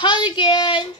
Cut again.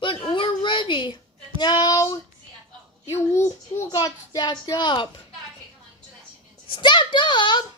But we're ready. Now, you who, got stacked up? Stacked up?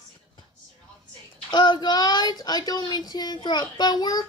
Uh, guys, I don't mean to interrupt, but we're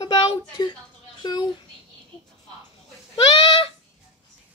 about to. to ah!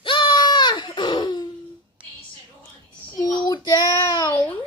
Ah! Cool down.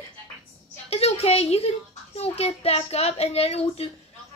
It's okay. You can you'll get back up, and then we'll do.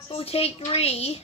We'll take three.